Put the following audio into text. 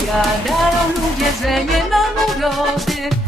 gadają, powiadają ludzie, że nie mam urody.